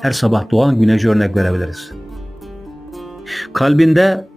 her sabah doğan güneşe örnek verebiliriz. Kalbinde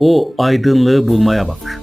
o aydınlığı bulmaya bak.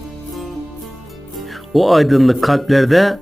O aydınlık kalplerde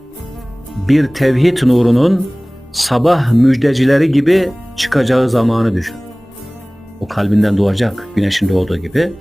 bir tevhid nurunun sabah müjdecileri gibi çıkacağı zamanı düşün. O kalbinden doğacak güneşin doğduğu gibi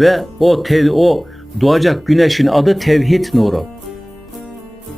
ve o tev o doğacak güneşin adı tevhid nuru.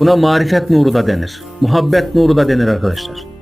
Buna marifet nuru da denir. Muhabbet nuru da denir arkadaşlar.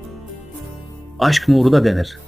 Aşk nuru da denir.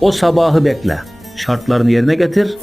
O sabahı bekle. Şartlarını yerine getir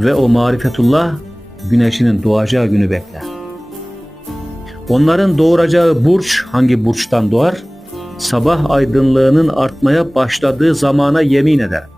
ve o marifetullah güneşinin doğacağı günü bekle. Onların doğuracağı burç hangi burçtan doğar? Sabah aydınlığının artmaya başladığı zamana yemin ederim.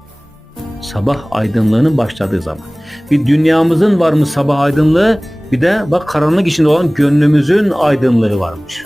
Sabah aydınlığının başladığı zaman. Bir dünyamızın var mı sabah aydınlığı? Bir de bak karanlık içinde olan gönlümüzün aydınlığı varmış.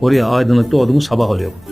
Oraya aydınlık doğdu mu sabah oluyor bu.